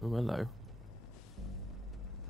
Oh, hello.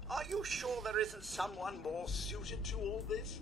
Are you sure there isn't someone more suited to all this?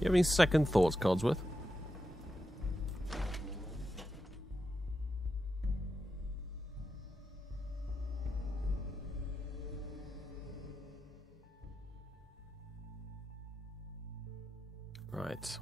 You have any second thoughts, Codsworth? Right.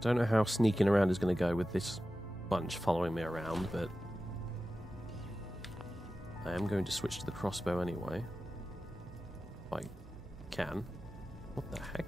Don't know how sneaking around is going to go with this bunch following me around, but I am going to switch to the crossbow anyway. If I can. What the heck?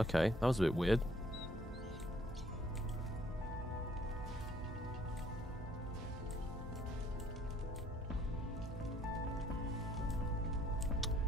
Okay, that was a bit weird.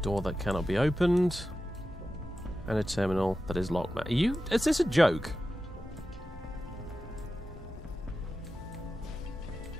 Door that cannot be opened. And a terminal that is locked. Are you? Is this a joke?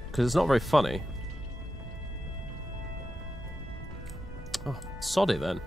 Because it's not very funny. Oh, sod it then.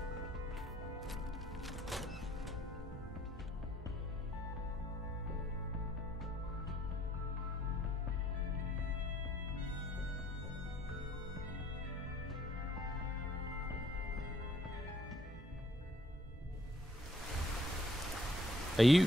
Are you...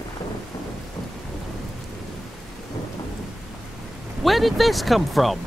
Where did this come from?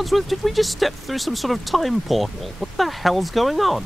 Codsworth, did we just step through some sort of time portal? What the hell's going on?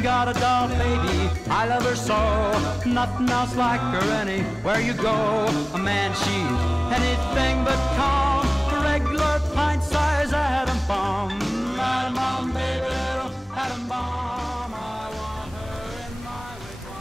Got a doll baby, I love her so. Nothing else like her anywhere you go. A man, she's anything but calm.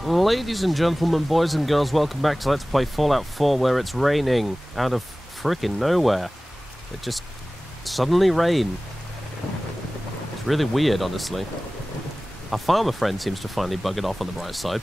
Ladies and gentlemen, boys and girls, welcome back to Let's Play Fallout 4 where it's raining out of frickin' nowhere. It just suddenly rain. It's really weird, honestly. Our farmer friend seems to finally buggered off on the bright side.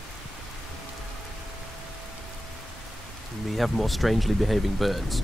We have more strangely behaving birds.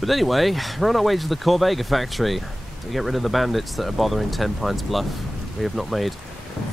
But anyway, we're on our way to the Corvega factory to get rid of the bandits that are bothering Ten Pines Bluff. We have not made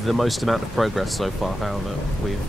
the most amount of progress so far, however. We've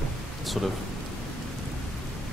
sort of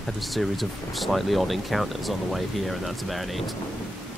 had a series of slightly odd encounters on the way here, and that's about it.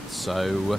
So,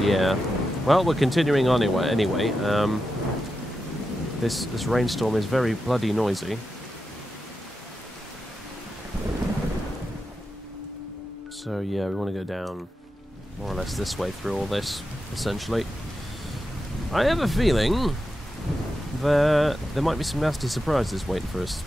yeah. Well, we're continuing on anyway. Anyway, um, this this rainstorm is very bloody noisy. So yeah, we want to go down more or less this way through all this, essentially. I have a feeling that there might be some nasty surprises waiting for us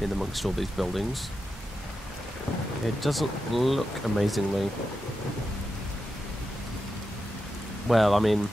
in amongst all these buildings. It doesn't look amazingly... Well, I mean...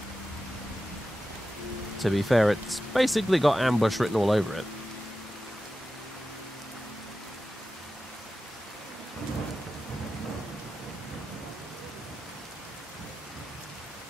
To be fair, it's basically got ambush written all over it.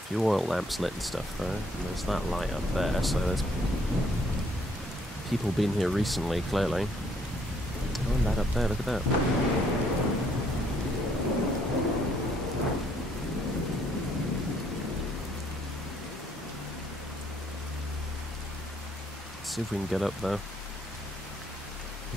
Few oil lamps lit and stuff though. And there's that light up there, so there's people been here recently, clearly. Oh, and that up there, look at that. Let's see if we can get up there.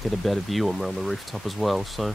Get a better view when we're on the rooftop as well, so...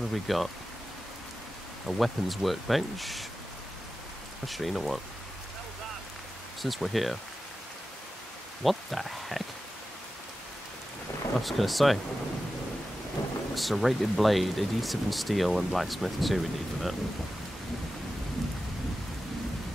What have we got? A weapons workbench. Actually, you know what? Since we're here. What the heck? I was going to say. Serrated blade, adhesive and steel, and blacksmith 2 we need for that.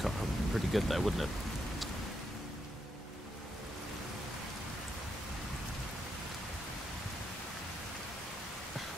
God, pretty good though, wouldn't it?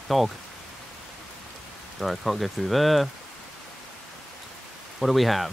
Dog. Alright, can't go through there. What do we have?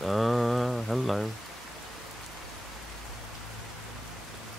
Uh, hello.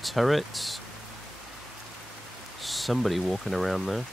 Turrets. Somebody walking around there.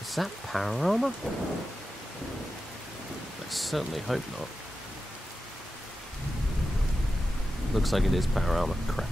Is that power armor? I certainly hope not. Looks like it is power armor. Crap.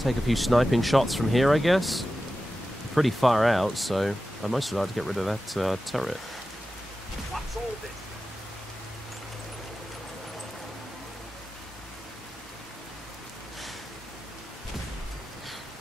Take a few sniping shots from here, I guess. Pretty far out, so I mostly like to get rid of that uh, turret. What's all this?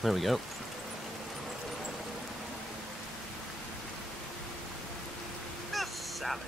There we go. Miss Sally.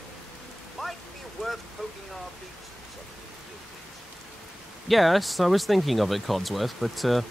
Might be worth poking our beaks in some of these buildings. Yes, I was thinking of it, Codsworth, but uh,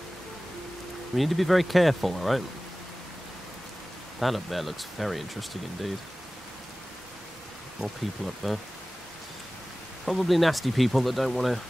we need to be very careful, alright? That up there looks very interesting indeed. More people up there. Probably nasty people that don't want to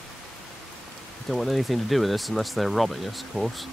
don't want anything to do with this unless they're robbing us, of course.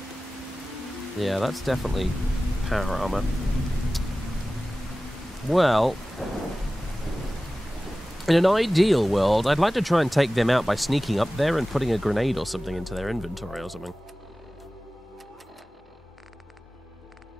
Yeah, that's definitely power armor. Well, in an ideal world, I'd like to try and take them out by sneaking up there and putting a grenade or something into their inventory or something.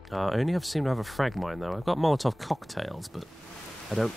Uh, I only have seem to have a frag mine though. I've got Molotov cocktails, but I don't.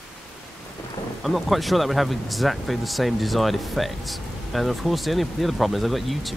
I'm not quite sure that would have exactly the same desired effect. And of course, the only the other problem is I've got you two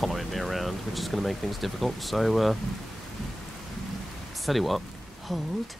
following me around, which is going to make things difficult. So, uh, tell you what, Hold.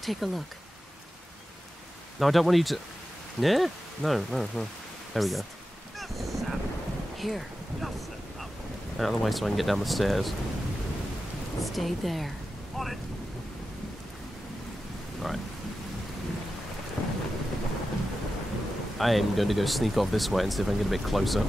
Take a look. No, I don't want you to. Yeah, no, no, no. There we go. Here. Out of the way so I can get down the stairs. Stay there. On it. Alright. I am going to go sneak off this way and see if I can get a bit closer.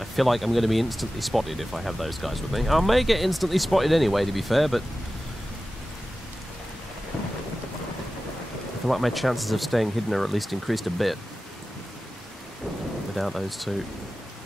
I feel like I'm going to be instantly spotted if I have those guys with me. I may get instantly spotted anyway, to be fair, but... I feel like my chances of staying hidden are at least increased a bit. Without those two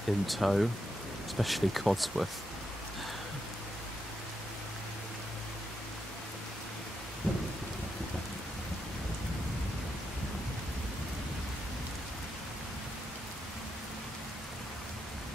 in tow. Especially Codsworth.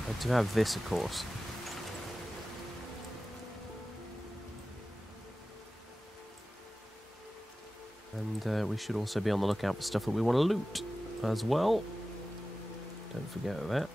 I do have this, of course. And uh, we should also be on the lookout for stuff that we want to loot as well. Don't forget that.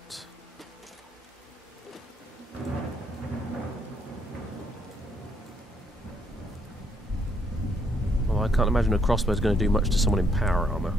Well, I can't imagine a crossbow is going to do much to someone in power armor.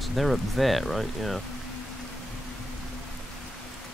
So they're up there, right? Yeah.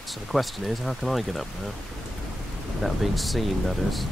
So the question is, how can I get up there? Without being seen, that is.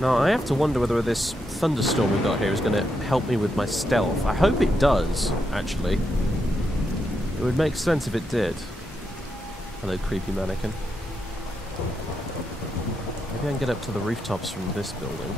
Now, I have to wonder whether this thunderstorm we've got here is going to help me with my stealth. I hope it does, actually. It would make sense if it did. Hello, creepy mannequin. Maybe I can get up to the rooftops from this building.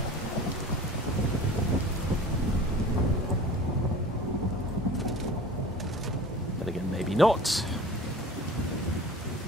Then again, maybe not.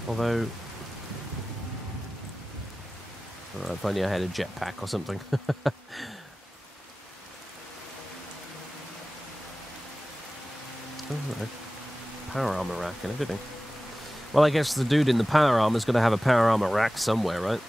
Although... Uh, if only I had a jetpack or something. oh. Power armor rack and everything. Well, I guess the dude in the power armor is going to have a power armor rack somewhere, right?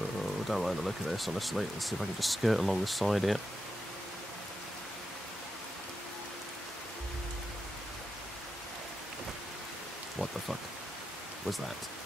Oh, don't mind the look of this, honestly. Let's see if I can just skirt along the side here. What the fuck was that?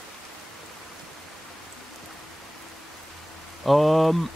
Um,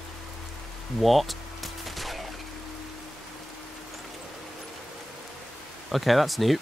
what? Okay, that's new.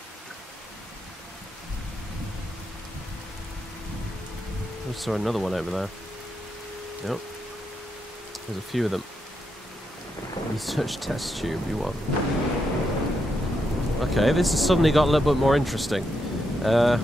I saw another one over there. Yep. There's a few of them. Research test tube, you want? Okay, this has suddenly got a little bit more interesting. Uh,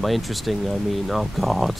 and by interesting, I mean, oh god.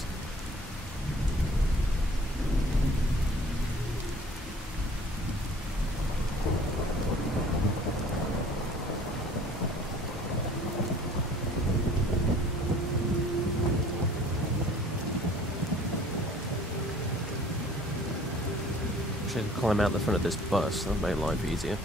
Should climb out the front of this bus. That'll make life easier.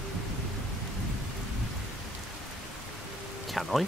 Can I?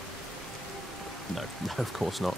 No, no, of course not.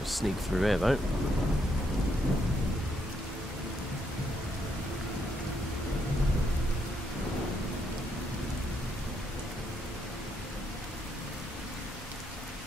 Just sneak through here, though.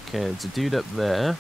Okay, there's a dude up there.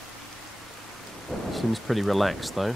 Seems pretty relaxed, though.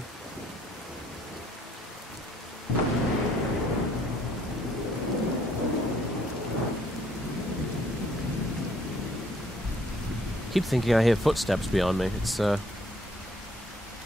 Keep thinking I hear footsteps behind me. It's, uh...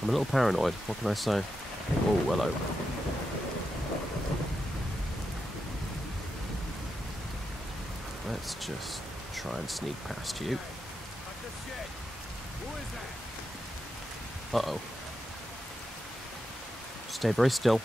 I'm a little paranoid. What can I say? Oh, hello. Let's just try and sneak past you. Uh-oh. Stay very still.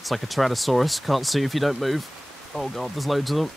It's like a Tyrannosaurus. Can't see if you don't move. Oh god, there's loads of them.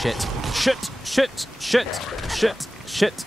Shit. Shit. Shit. Shit. Shit. Shit.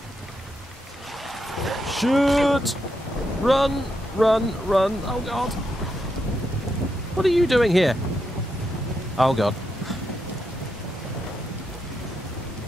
Shit. Run. Run. Run. Oh god. What are you doing here? Oh god.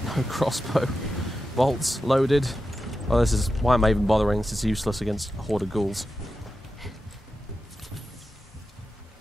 No crossbow. Bolts loaded. Oh, this is... Why am I even bothering? This is useless against a horde of ghouls.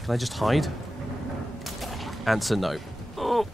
Can I just hide? Answer no. Oh.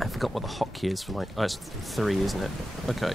I forgot what the hotkey is for my... Oh, it's three, isn't it? Okay.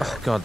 Oh, God.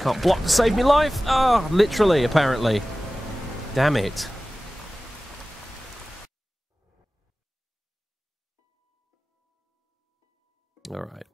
Can't block to save me life. Ah, oh, literally, apparently. Damn it. All right.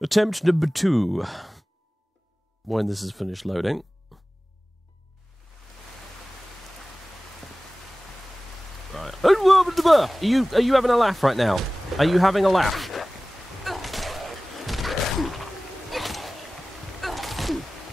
Attempt number two. When this is finished loading. Are you are you having a laugh right now? Are you having a laugh?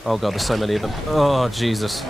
Oh god, there's so many of them. Oh Jesus.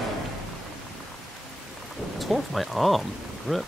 Tore off my arm. Rip.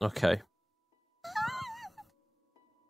Okay.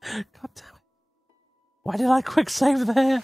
God damn it. Why did I quick save there?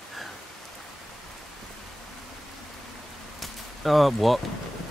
Uh, what?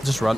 Just run.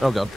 Oh god.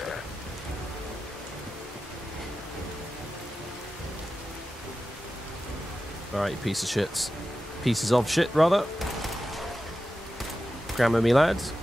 Alright, you piece of shits. Pieces of shit, rather. Grammar me, lads.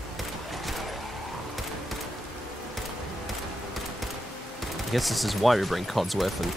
I guess this is why we bring Codsworth and...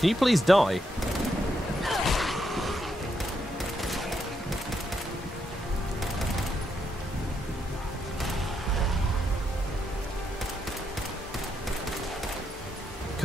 Can you please die?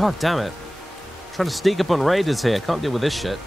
God damn it. I'm trying to sneak up on raiders here. Can't deal with this shit.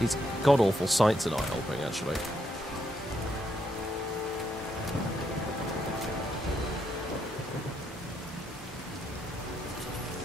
These god-awful sights are not helping, actually.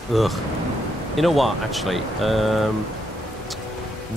Ugh. You know what, actually? Um,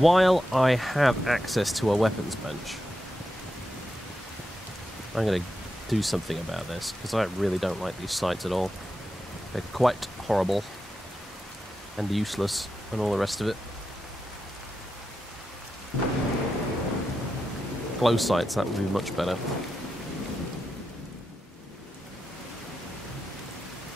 while I have access to a weapons bench, I'm going to do something about this, because I really don't like these sights at all. They're quite horrible and useless and all the rest of it. Glow sights, that would be much better.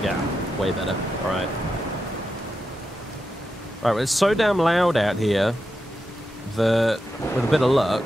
Yeah, way better. Alright. Alright, well, it's so damn loud out here that, with a bit of luck,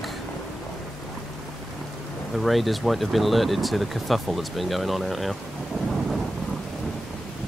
the raiders won't have been alerted to the kerfuffle that's been going on out here.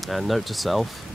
And note to self,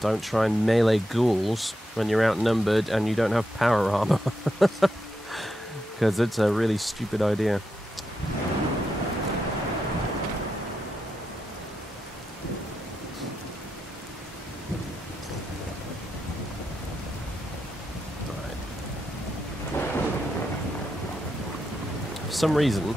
don't try and melee ghouls when you're outnumbered and you don't have power armor. Because it's a really stupid idea. Some reason,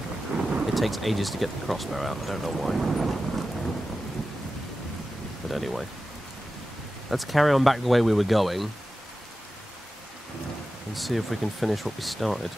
it takes ages to get the crossbow out. I don't know why. But anyway. Let's carry on back the way we were going. And see if we can finish what we started.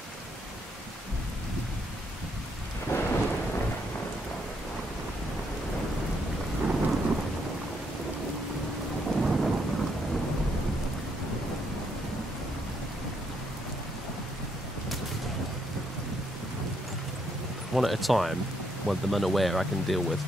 Time, of them unaware I can deal with.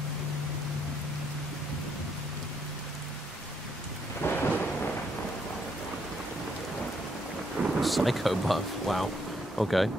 Psycho buff. Wow. Okay.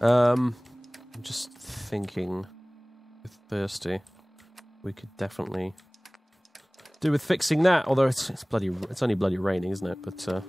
Um, I'm just thinking. With thirsty, we could definitely do with fixing that. Although it's it's bloody it's only bloody raining, isn't it? But uh,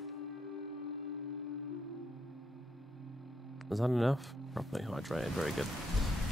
is that enough? Properly hydrated. Very good.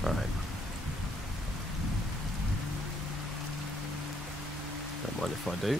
All right. Don't mind if I do.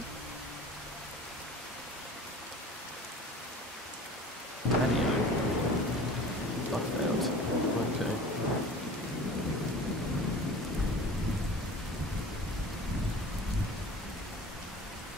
Okay.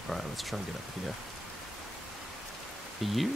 Alright, let's try and get up here. Are you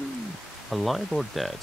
alive or dead?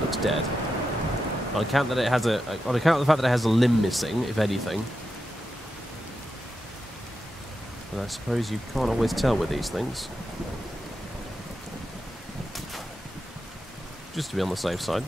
Looks dead. On account that it has a, on account of the fact that it has a limb missing, if anything. And I suppose you can't always tell with these things. Just to be on the safe side.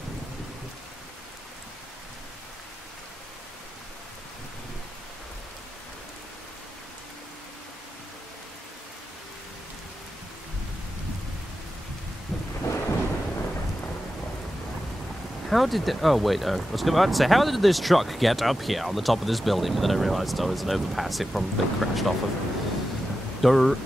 How did the, oh wait, no. I was say, how did this truck get up here on the top of this building? But then I realised I was an overpass, it probably crashed off of. Dirt.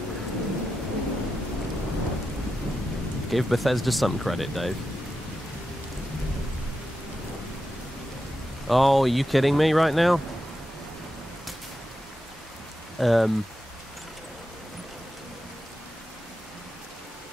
Gave Bethesda some credit, Dave. Oh, are you kidding me right now? Um.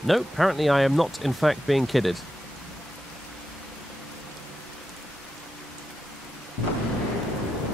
No, apparently I am not, in fact, being kidded.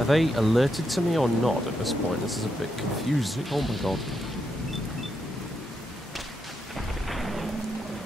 Are they alerted to me or not at this point? This is a bit confusing. Oh my god.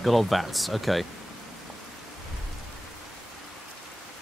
Good old bats. Okay.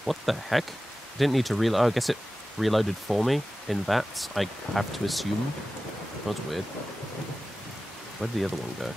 What the heck? Didn't need to reload. Oh, I guess it reloaded for me in bats. I have to assume. That was weird. Where did the other one go?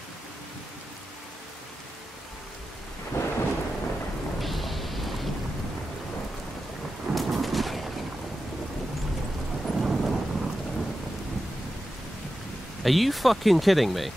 Are you fucking kidding me?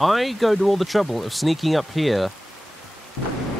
I go to all the trouble of sneaking up here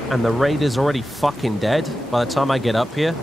and the raider's already fucking dead by the time I get up here.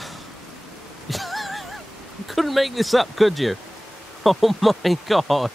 you couldn't make this up, could you? Oh my god.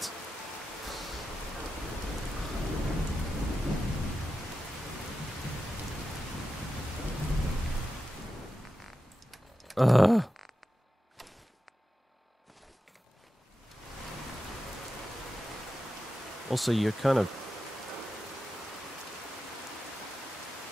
Also, you're kind of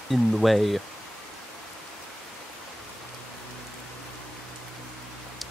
in the way.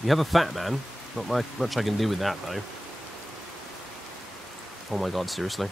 You have a fat man. Not my, much I can do with that, though. Oh my god, seriously.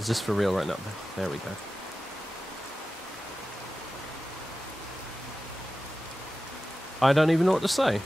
Is this for real right now? There we go. I don't even know what to say.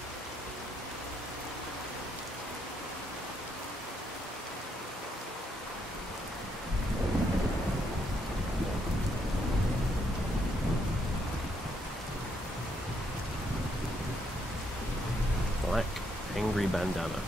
Angry bandana.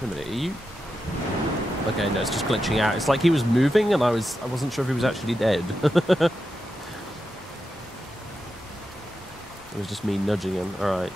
Wait a minute, are you? Okay, no, it's just glitching out. It's like he was moving, and I was I wasn't sure if he was actually dead. it was just me nudging him. All right.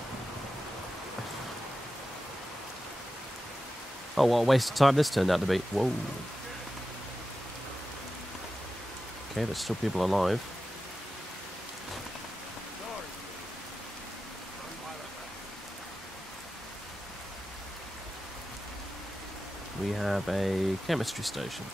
Oh, what a waste of time this turned out to be. Whoa. Okay, there's still people alive. we have a chemistry station.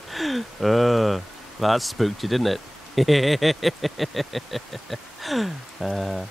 uh, that spooked you, didn't it? uh,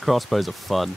crossbows are fun.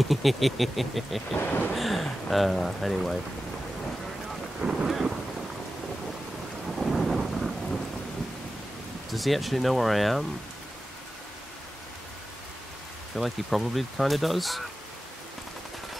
uh, anyway. Does he actually know where I am? I feel like he probably kind of does.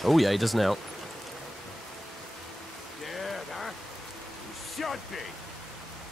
Oh yeah, he does now. Scared, huh? You should be.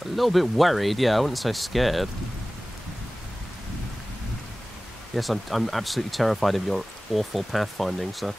A little bit worried, yeah, I wouldn't say scared. Yes, I'm, I'm absolutely terrified of your awful pathfinding, sir.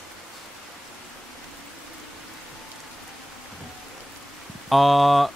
Uh,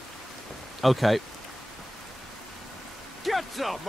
okay. Get up!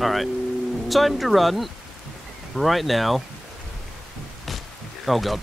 Alright. Time to run. Right now. Oh god.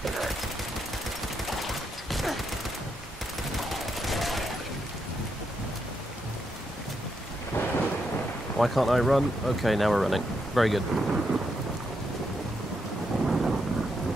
Why can't I run? Okay, now we're running. Very good.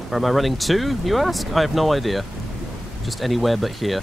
Where am I running to, you ask? I have no idea. Just anywhere but here.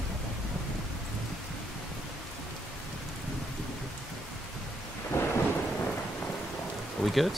Are we good?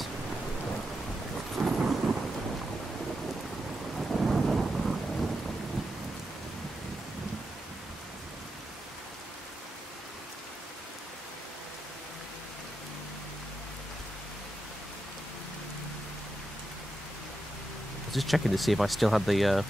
Checking to see if I still had the uh,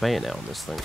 bayonet on this thing.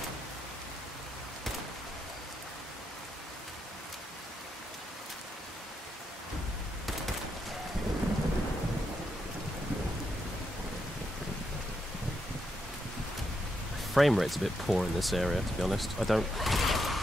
frame rate's a bit poor in this area, to be honest. I don't...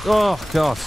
Oh, God.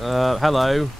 Uh, hello.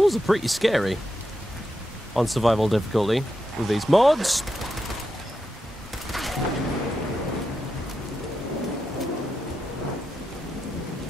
Ghouls are pretty scary on survival difficulty with these mods.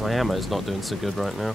My ammo is not doing so good right now.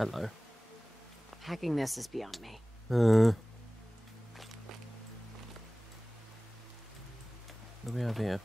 Hello. Hacking this is beyond me. Uh. What do we have here?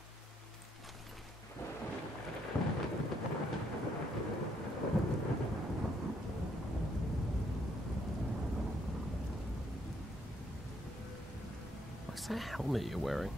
What's that helmet you're wearing?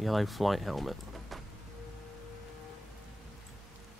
Yellow flight helmet.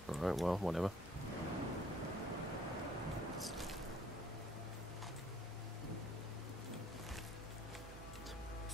Alright, well, whatever.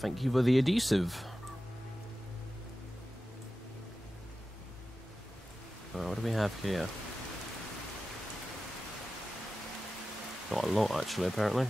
Thank you for the adhesive. Uh, what do we have here? Not a lot, actually, apparently.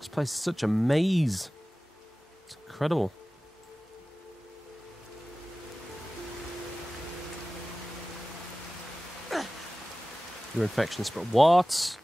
This place is such a maze. It's incredible. Your infection spread. What?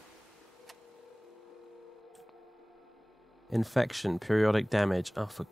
Infection, periodic damage. Oh, for.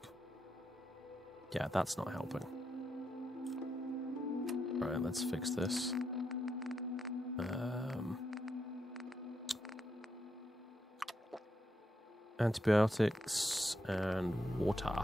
Yeah, that's not helping. Right, let's fix this. Um, antibiotics and water.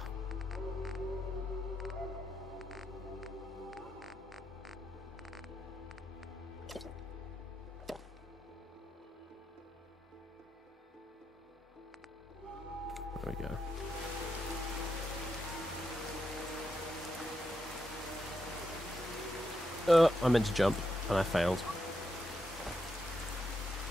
I meant to jump, and I failed.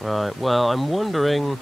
Right, well, I'm wondering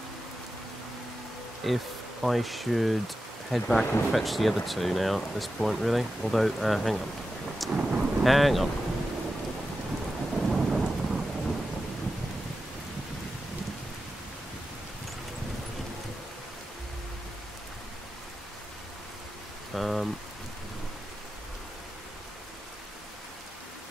if I should head back and fetch the other two now at this point, really. Although, uh, hang on. Hang on.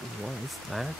What is that?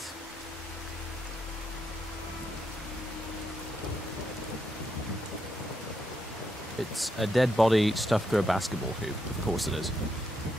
It's a dead body stuffed through a basketball hoop. Of course it is.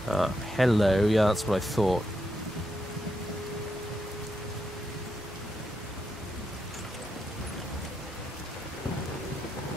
Uh, hello, yeah, that's what I thought.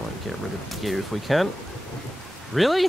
Right, get rid of the gear if we can. Really?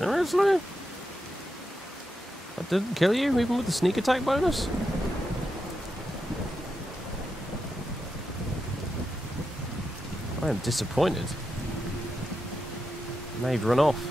Seriously? That didn't kill you, even with the sneak attack bonus? I am disappointed. Now you've run off.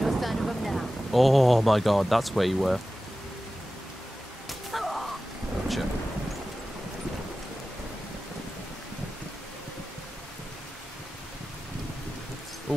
No sign of him now. Oh my god, that's where you were.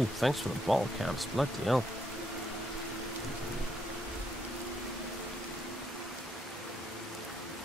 Thanks for the ball caps. Bloody hell.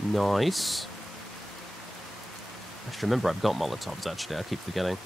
Nice. I should remember I've got Molotovs actually, I keep forgetting.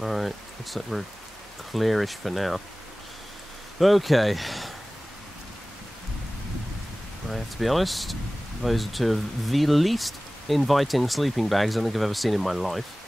Alright, like we're clearish for now. Okay. I have to be honest, those are two of the least inviting sleeping bags I think I've ever seen in my life.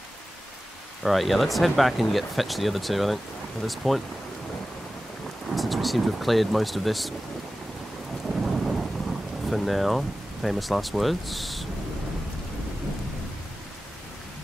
Alright, yeah, let's head back and get fetch the other two, I think, at this point. Since we seem to have cleared most of this for now. Famous last words.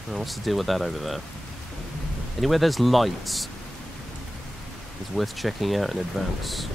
Well, what's the deal with that over there? Anywhere there's lights is worth checking out in advance.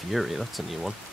Fury, that's a new one.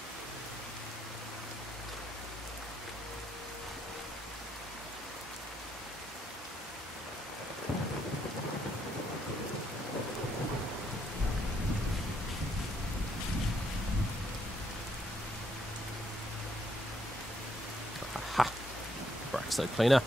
Cleaner.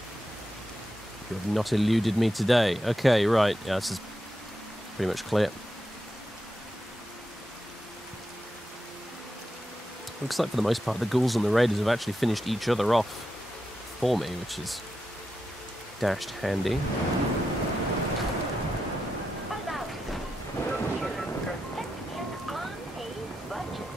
You have not eluded me today. Okay, right. Yeah, this is pretty much clear. Looks like for the most part the ghouls and the raiders have actually finished each other off for me, which is dashed handy.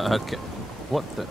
Okay. What the?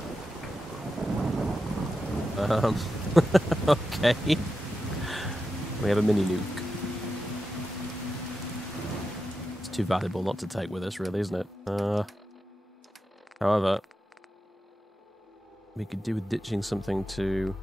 Um. okay. We have a mini nuke. It's too valuable not to take with us, really, isn't it? Uh. However, we could do with ditching something to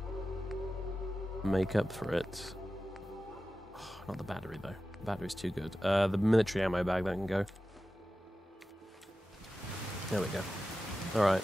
make up for it. not the battery, though. The battery's too good. Uh, the military ammo bag, that can go. There we go. Alright.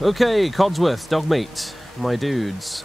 Okay, Codsworth, Dogmeat. My dudes.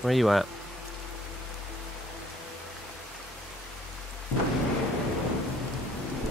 Where are you at?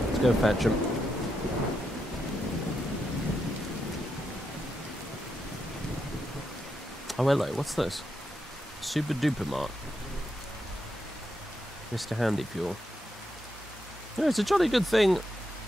Let's go fetch him. Oh, hello. What's this? Super Duper Mart. Mr. Handy Fuel. Yeah, it's a jolly good thing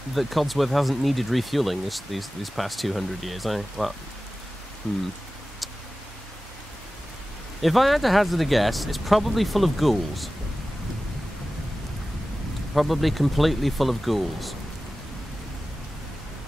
that Codsworth hasn't needed refueling this, these these past 200 years, eh? Well, hmm. If I had to hazard a guess, it's probably full of ghouls. Probably completely full of ghouls.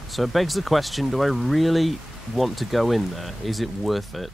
So it begs the question, do I really want to go in there? Is it worth it?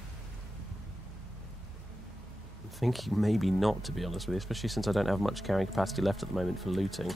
I'm thinking maybe not, to be honest with you, especially since I don't have much carrying capacity left at the moment for looting.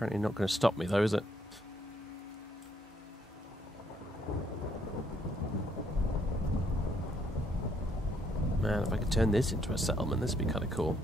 Apparently not going to stop me though, is it? Man, if I could turn this into a settlement, this would be kind of cool.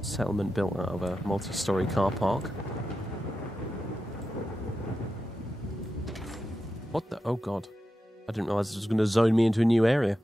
Settlement built out of a multi-story car park. What the? Oh god. I didn't realize this was going to zone me into a new area.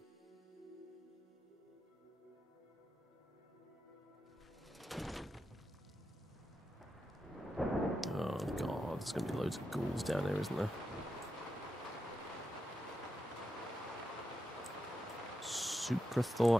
Isn't there?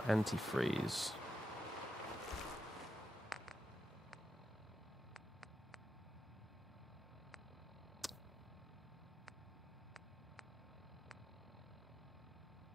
Antifreeze.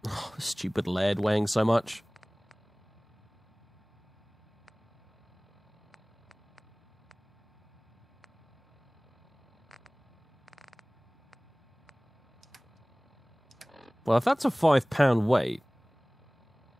Oh, stupid lead weighing so much. Well, if that's a five pound weight,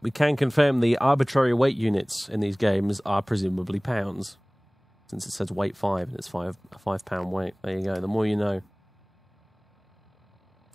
we can confirm the arbitrary weight units in these games are presumably pounds. Since it says weight five and it's five a five pound weight. There you go. The more you know.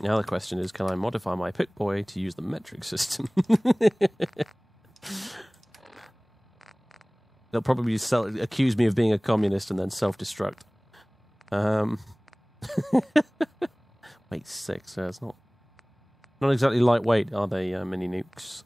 Now the question is, can I modify my Pip-Boy to use the metric system? They'll probably accuse me of being a communist and then self-destruct. Um, weight six. Uh, it's not not exactly lightweight, are they, uh, mini nukes?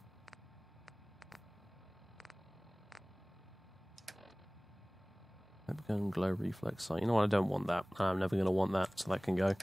Gun glow reflex sight. You know what? I don't want that. I'm never going to want that, so that can go.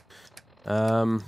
Um,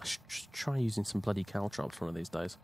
I should just try using some bloody caltrops one of these days.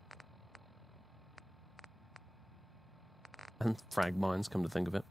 And frag mines, come to think of it.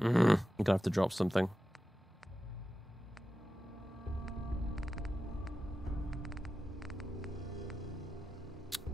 Mm, I'm gonna have to drop something.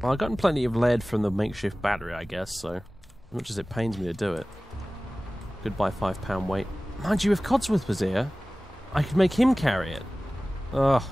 Well, I've gotten plenty of lead from the makeshift battery, I guess, so as much as it pains me to do it. Goodbye five pound weight. Mind you, if Codsworth was here, I could make him carry it. Ugh.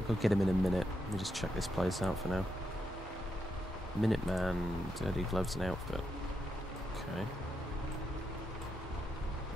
I'll go get him in a minute. Let me just check this place out for now. Minuteman, dirty gloves and outfit. Okay.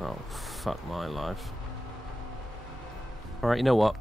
Oh, fuck my life. Alright, you know what?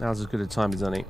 Now's as good a time as any.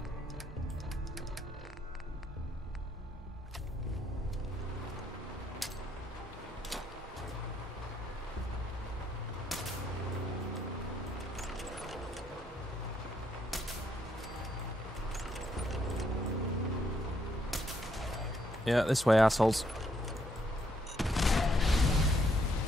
Yeah, this way, assholes.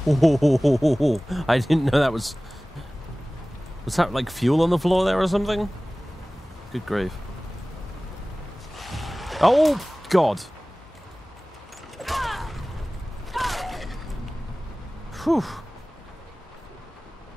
Oh, I didn't know that was... Was that like fuel on the floor there or something? Good grief. Oh, God. Whew.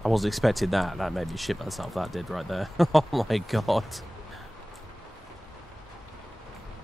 I wasn't expecting that. That made me shit myself. That did right there. oh my God.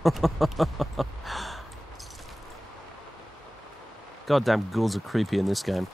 Goddamn ghouls are creepy in this game.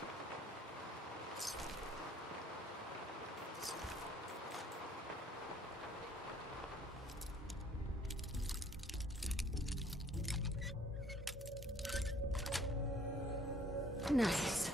Nice.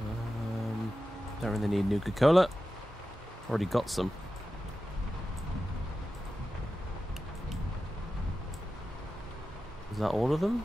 Um, don't really need Nuka Cola. Already got some. That all of them?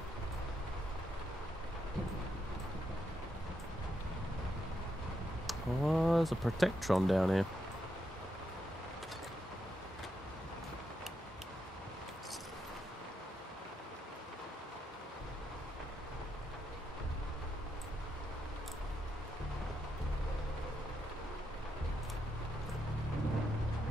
Oh, there's a Protectron down here.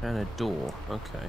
And a door. Okay.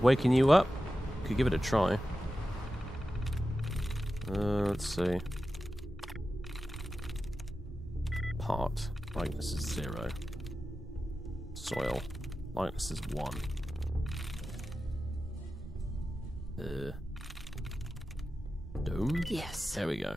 Worth waking you up. Could give it a try. Uh, let's see. Part. Lightness is zero. Soil. Lightness is one. Uh. Dome? Yes. There we go.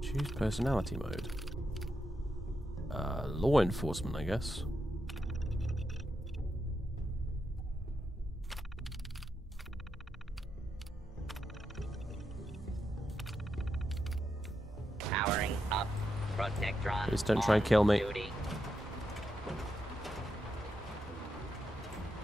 Choose personality mode. Uh, law enforcement, I guess. Please don't try and kill me.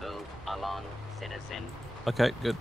Move along, citizen. Okay, good.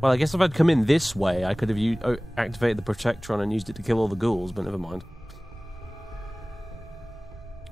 Well, I guess if I'd come in this way, I could have activated the Protectron and used it to kill all the ghouls, but never mind.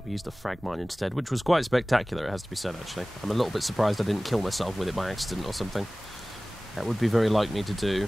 We used the frag mine instead, which was quite spectacular, it has to be said, actually. I'm a little bit surprised I didn't kill myself with it by accident or something. That would be very like me to do.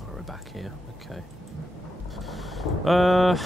Oh, we're back here. Okay. Uh.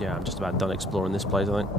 Yeah, I'm just about done exploring this place, I think.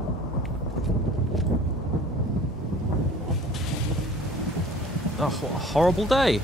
Oh, what a horrible day.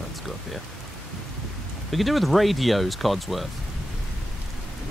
Let's go up here. We could do with radios, Codsworth.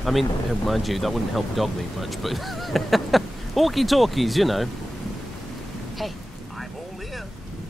I mean, mind you, that wouldn't help Dogmeat much, but... Walkie-talkies, you know. Hey, I'm all ears.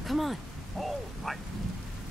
come on. All right.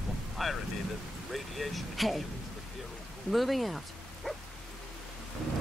What irony that radiation Hey. heals the hero. Moving out.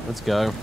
Let's go.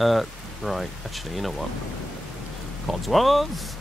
Uh, right. Actually, you know what? Codsworth!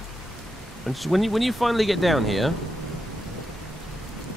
When, when you when you finally get down here,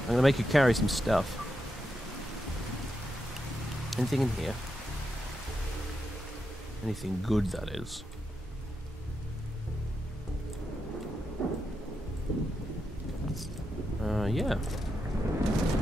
I'm gonna make you carry some stuff. Anything in here? Anything good, that is. Uh, yeah.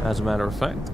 As a matter of fact.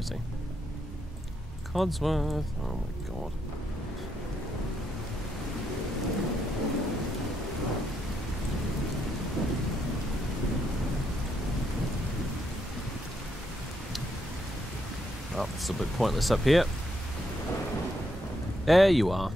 Is he? Codsworth. Oh my god. Oh, it's a bit pointless up here. There you are.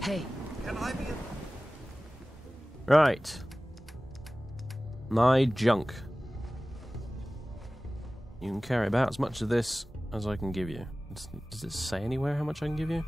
Hey, Can I be a Right. My junk. You can carry about as much of this as I can give you. Does, it say anywhere how much I can give you?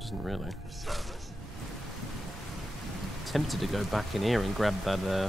Doesn't really. Tempted to go back in here and grab that uh,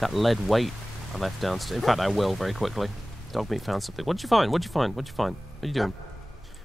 that lead weight I left downstairs. In fact, I will very quickly. Dogmeat found something. What'd you find? What'd you find? What'd you find? What are you doing?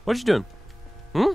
What are you doing? Hmm?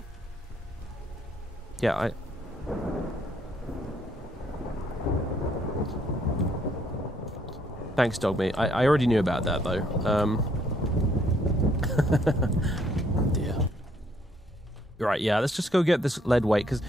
Yeah, I. Thanks, Dogmeat. I, I already knew about that though. Um. dear. Right, yeah. Let's just go get this lead weight because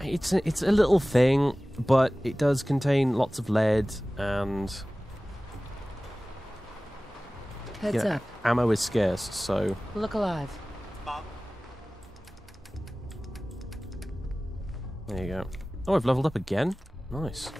it's a, it's a little thing, but it does contain lots of lead and heads yeah, up. ammo is scarce. So Look alive. There you go. Oh, I've leveled up again. Nice.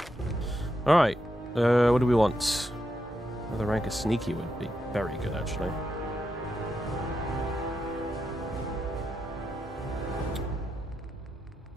All right. Uh, what do we want? Another rank of sneaky would be very good, actually.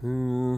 Hmm.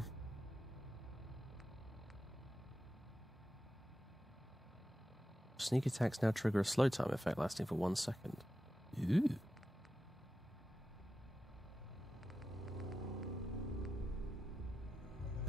Sneak attacks now trigger a slow time effect lasting for one second. Ooh.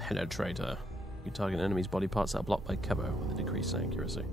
Penetrator. You target enemy's body parts that are blocked by cover with a decreased accuracy.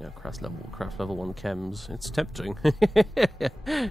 Yeah, craft level, craft level one chems. It's tempting.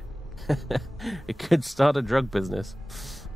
it could start a drug business.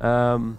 Um,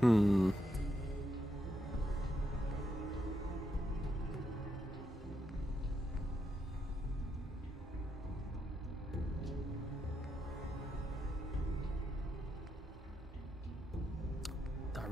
hmm.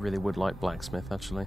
Really would like blacksmith, actually.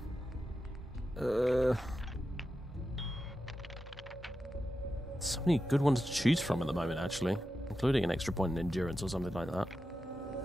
Uh, so many good ones to choose from at the moment, actually, including an extra point in endurance or something like that.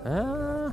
Uh,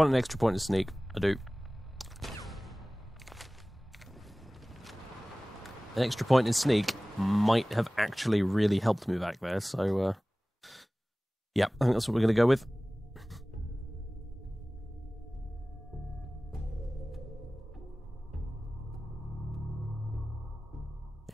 want an extra point to sneak. I do. An extra point in sneak might have actually really helped me back there, so uh yeah, I think that's what we're gonna go with.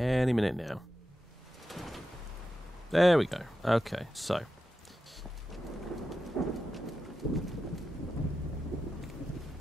Any minute now. There we go. Okay, so.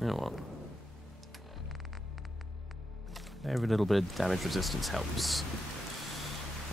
Know what? Every little bit of damage resistance helps.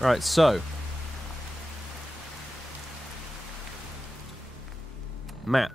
Alright, so. Map.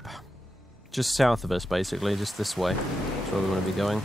Just south of us, basically, just this way. That's where we want to be going.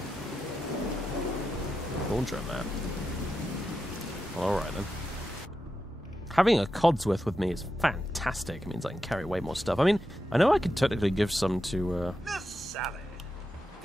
Laundry map. Alright then. Having a Codsworth with me is fantastic. It means I can carry way more stuff. I mean, I know I could technically give some to, uh...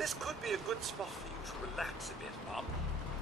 This could be a good spot for you to relax a bit, Mum.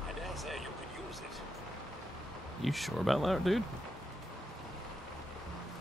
I dare say you could use it. You sure about that, dude?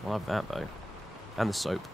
I'll have that, though. And the soap.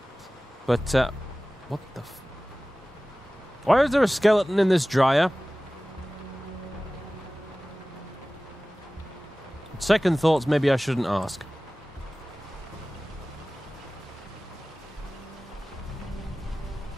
But, uh... What the. Why is there a skeleton in this dryer? Second thoughts, maybe I shouldn't ask.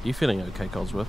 You feeling okay, Codsworth?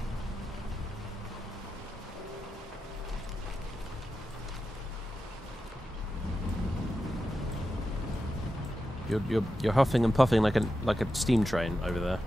You're, you're, you're huffing and puffing like a, like a steam train over there.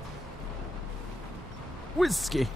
Whiskey!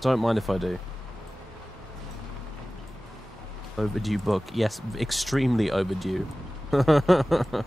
Don't mind if I do. Overdue book. Yes, extremely overdue. oh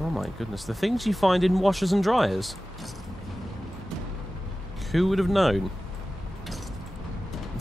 my goodness. The things you find in washers and dryers. Who would have known?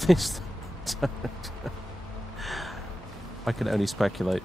This. I can only speculate.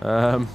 Um.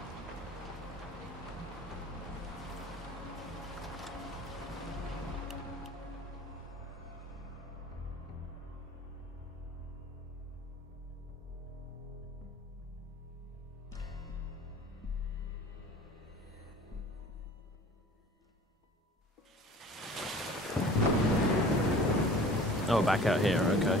Oh, back out here. Okay.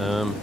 Um.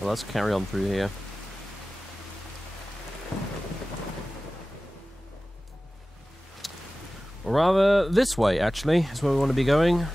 Well, let's carry on through here. Or rather, this way, actually, is where we want to be going.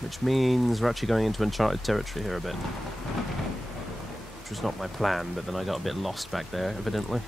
Which means we're actually going into uncharted territory here a bit. Which was not my plan, but then I got a bit lost back there, evidently.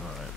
Alright.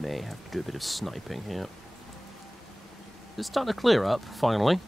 May have to do a bit of sniping here. It's starting to clear up, finally.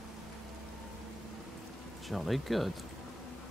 Jolly good.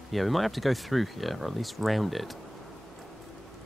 Yeah, we might have to go through here, or at least round it.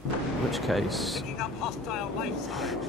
In which case, Picking up hostile life signs.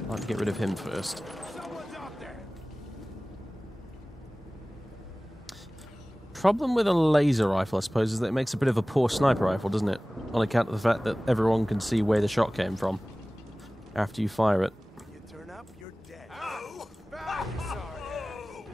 I'd like to get rid of him first. Someone's out there. Problem with a laser rifle, I suppose, is that it makes a bit of a poor sniper rifle, doesn't it? On account of the fact that everyone can see where the shot came from after you fire it. You turn up, you're dead. Oh! Back, sorry ass.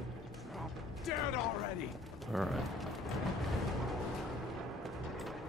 Drop dead already. Alright.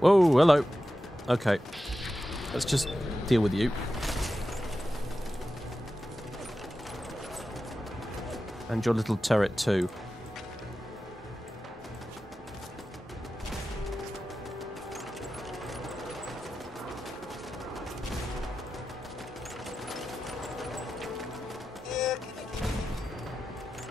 Whoa, hello. Okay. Let's just deal with you. And your little turret too.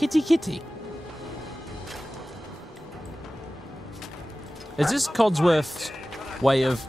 Kitty, kitty. Is this Codsworth's way of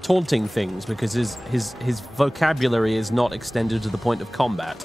taunting things because his his his vocabulary is not extended to the point of combat?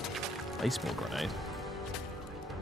Baseball grenade.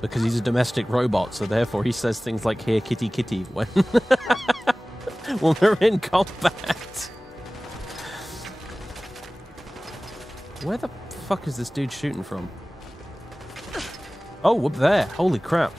Because he's a domestic robot, so therefore he says things like "here, kitty, kitty" when when we're in combat. Fuck is this dude shooting from? Oh, up there. Holy crap.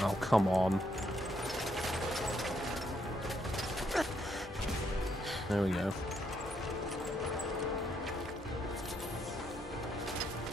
Oh, come on. There we go.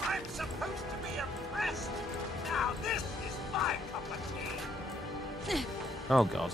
I'm supposed to be impressed. Now this is my cup of tea. Oh, God.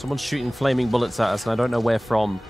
Someone's shooting flaming bullets at us, and I don't know where from.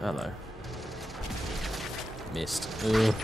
Hello. Missed. Ugh.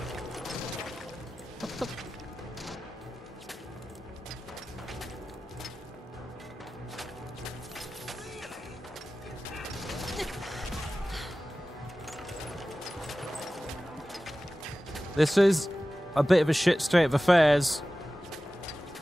This is a bit of a shit state of affairs.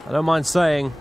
I don't mind saying.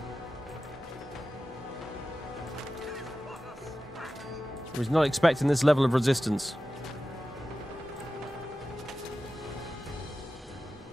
I was not expecting this level of resistance.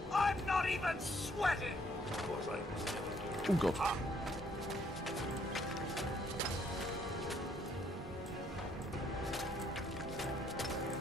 I'm not even sweating. Of course I Oh god. Ah.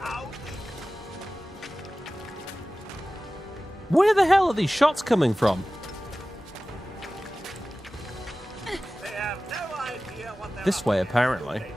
Ouch. Where the hell are these shots coming from? They have no idea what This way, against, apparently.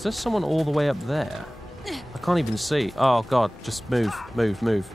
Is there someone all the way up there? I can't even see. Oh god, just move, move, move.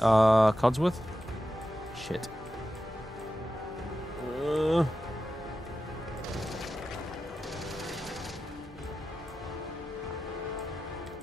Uh, Codsworth? Shit. Uh.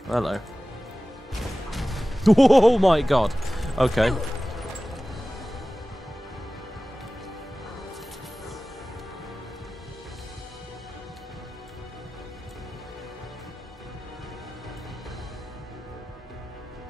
Hello. Oh my god. Okay.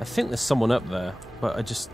I think there's someone up there, but I just...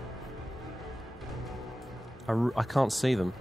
I, I can't see them.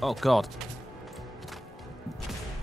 Oh, God.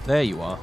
There you are.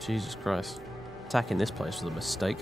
Jesus Christ. Attacking this place was a mistake.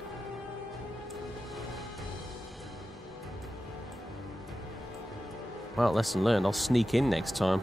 Well, lesson learned. I'll sneak in next time.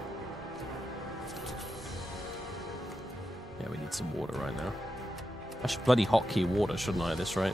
Yeah, we need some water right now. I should bloody hotkey water, shouldn't I, at this rate?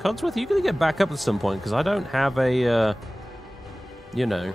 Codsworth, are you going to get back up at some point? Because I don't have a, uh, you know,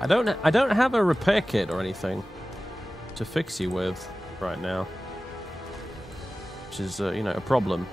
I don't, I don't have a repair kit or anything to fix you with right now, which is, uh, you know, a problem.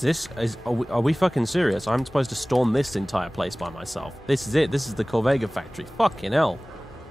Is this is are we, are we fucking serious? I'm supposed to storm this entire place by myself. This is it. This is the Corvega factory. Fucking hell.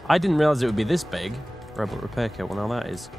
I didn't realize it would be this big. Robot repair kit. Well, now that is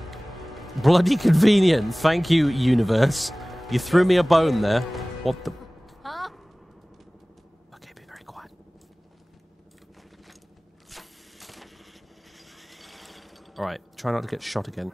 bloody convenient. Thank you, universe. You threw me a bone there. What the? Huh? Okay, be very quiet. All right, try not to get shot again.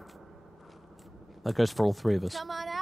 That goes for all three of us. Come on out.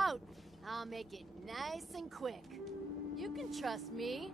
I'll make it nice and quick. You can trust me.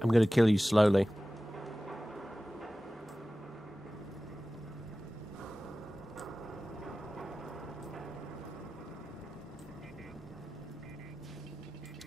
I'm gonna kill you slowly.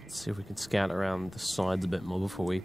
Let's see if we can scout around the sides a bit more before we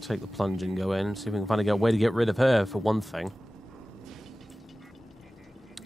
take the plunge and go in. See if we can find a way to get rid of her, for one thing.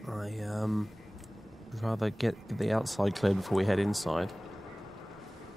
I, um... rather get the outside cleared before we head inside.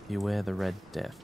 Beware the Red Death.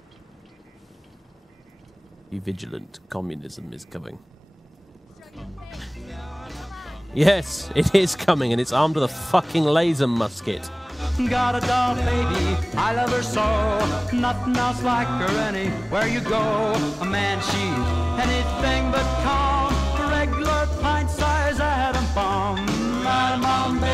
Be vigilant. Communism is coming. Yes, it is coming, and it's armed with a fucking laser musket. Got a doll baby, I love her so. Nothing else like her anywhere you go. A man, she's anything but calm.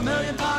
A million